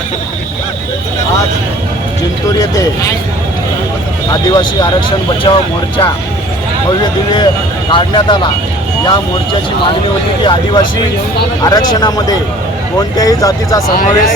आज जिंतूर येथे आदिवासी आरक्षण बचाव मोर्चा भव्य दिव्य काढण्यात आला. या मोर्चाची मागणी होती की आदिवासी आरक्षणामध्ये कोणत्याही जातीचा समावेश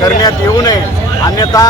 करण्यात येऊ नये. अन्यथा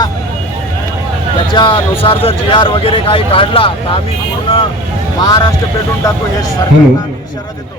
त्याच्यानुसार जर जी आर वगैरे काही काढला तर आम्ही पूर्ण महाराष्ट्र पेटून टाकू हे सरकारला आम्ही इशारा देतो.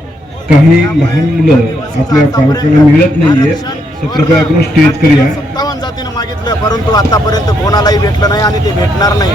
काही लहान मुलं आपल्या पालकांना मिळत नाहीये. कृपया करून स्टेज सत्तावन्न जातीनं मागितलं परंतु आतापर्यंत कोणालाही भेटलं नाही आणि ते भेटणार नाही.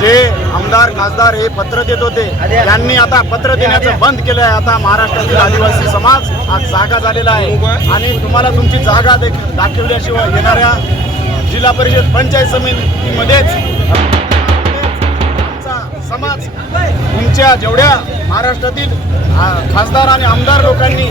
जे आमदार खासदार हे पत्र देत होते त्यांनी आता पत्र देण्याचं बंद केलं आहे आता महाराष्ट्रातील आदिवासी समाज हा जागा झालेला आहे. आणि तुम्हाला तुमची जागा दाखवल्याशिवाय येणाऱ्या जिल्हा परिषद पंचायत समितीमध्येच समाज तुमच्या जेवढ्या महाराष्ट्रातील खासदार आणि आमदार लोकांनी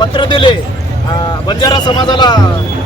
पत्र दिले बंजारा समाजाला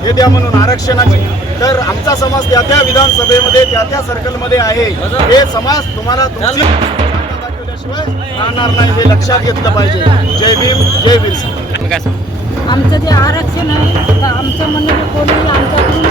हे द्या म्हणून आरक्षणाची तर आमचा समाज त्या त्या विधानसभेमध्ये त्या त्या सर्कलमध्ये आहे. हे समाज तुम्हाला तुमची दाखवल्याशिवाय राहणार नाही हे लक्षात घेतलं पाहिजे. जय भीम जय भीम आमचं जे आरक्षण आहे तर आमचं म्हणणं कोणी आमच्याकडून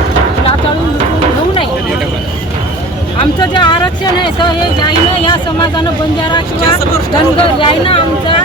लाचाळून लुटून घेऊ नये. आमचं जे आरक्षण आहे तर हे यायनं या समाजानं बंजारा किंवा धनगर यायनं आमच्या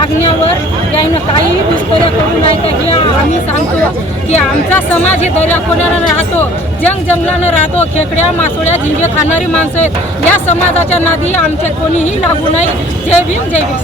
मागण्यावर यानं काहीही दुष्कार्य करू नाही तर हे आम्ही सांगतो की आमचा समाज हे दर्याखोऱ्यानं राहतो. जंग जंगलानं राहतो. खेकड्या मासोळ्या झिंगे खाणारी माणसं आहेत. या समाजाच्या नादी आमचे कोणीही लागू नाही जय भीम जय भीम.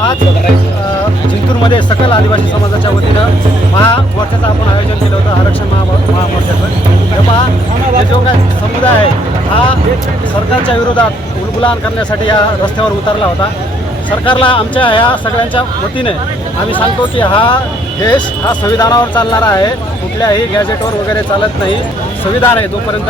आज जिंतूरमध्ये सकल आदिवासी समाजाच्या वतीनं महामोर्चाचं आपण आयोजन केलं होतं. आरक्षण महा महामोर्चाचं. तेव्हा जो काय समुदाय आहे हा सरकारच्या विरोधात उलगुलान करण्यासाठी या रस्त्यावर उतरला होता. सरकारला आमच्या ह्या सगळ्यांच्या वतीने आम्ही सांगतो की हा देश हा संविधानावर चालणारा आहे. कुठल्याही गॅजेटवर वगैरे चालत नाही. संविधान आहे जोपर्यंत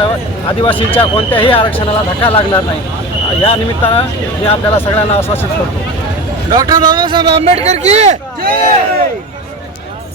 आदिवासींच्या कोणत्याही आरक्षणाला धक्का लागणार नाही. या निमित्तानं मी आपल्याला सगळ्यांना आश्वासित करतो. डॉक्टर बाबासाहेब आंबेडकर की?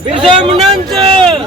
बिरसा मुंडांचं!